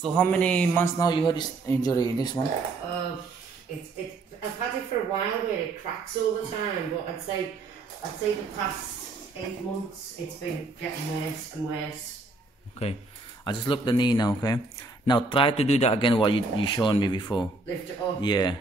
So how many months now you had this injury in this one? Uh, it's it. I've had it for a while where it cracks all the time, but I'd say I'd say the past eight months it's been getting worse and worse. Okay. I just look the knee now, okay? Now try to do that again what you you shown me before. Lift it up. Yeah.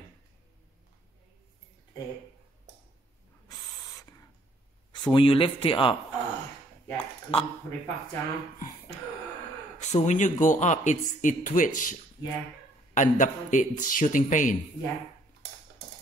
There. So when you lift it up, Yeah, and then put it back down. So when you go up, it's it twitch Yeah, and the, it's shooting pain. yeah,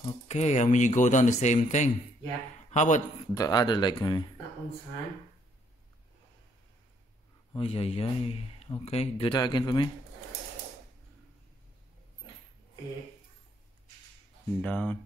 Okay, and when you go down, the same thing. yeah. How about the other leg? maybe? That one time. Oh yeah, yeah. Okay, do that again for me. There. Down.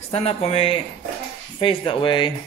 Stand up for me. Face that way.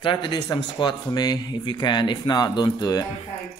Try to do some squat for me if you can. If not, don't do it. Okay.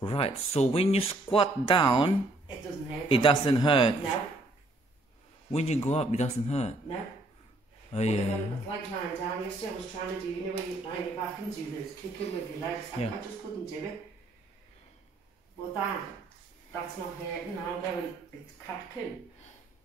Right. So when you squat down, It doesn't hurt. it doesn't hurt. No, When you go up, it doesn't hurt. no. Oh yeah. Um, like lying down yesterday, I was trying to do, you know, when you on your back and do this kicking with your legs. I, Yeah. I just couldn't do it. But that, that's not hurting now. Going, it's cracking,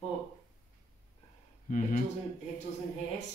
but Mm-hmm. it doesn't, it doesn't hurt.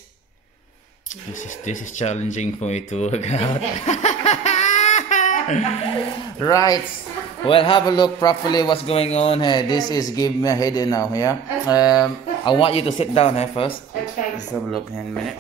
This is this is challenging for me to work out. right. Well, have a look properly what's going on here. This is give me a headache now. Yeah. Um, I want you to sit down here first. Okay. Let's have a look here in a minute.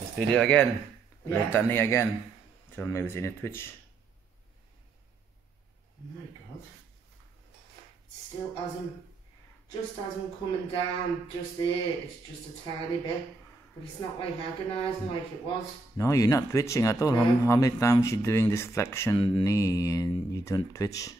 Let's do it again. Yeah. Lift that knee again. Tell me if it's in a twitch. Oh my god. Still hasn't, just as I'm coming down just there. It's just a tiny bit. But it's not like agonising like it was. No, you're not twitching at all. How, No. how many times you're doing this flexion knee and you don't twitch?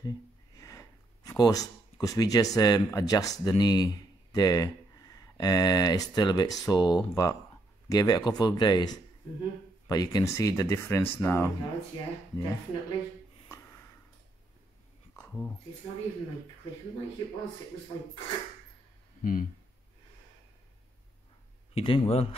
See? Of course, because we just um, adjust the knee there. Uh, it's still a bit sore, but give it a couple of days. Mm-hmm. But you can see the difference now. Yeah, Yeah. definitely. Cool. It's not even like clicking like it was. It was like. Hmm. You're doing well.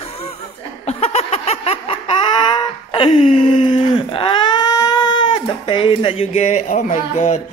ah, the pain that you get. Oh my god.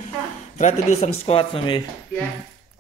Try to do some squats for me. Yeah.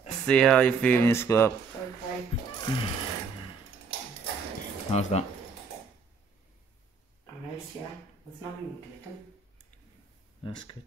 See how you feel in your squat. Okay. How's that? Alright, yeah. It's not even clicking. That's good.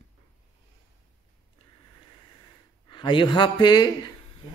Are you happy? Yeah.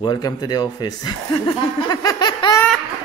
Welcome to the office.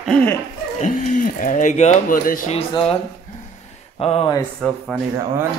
there you go, put the shoes on. Oh, it's so funny that one.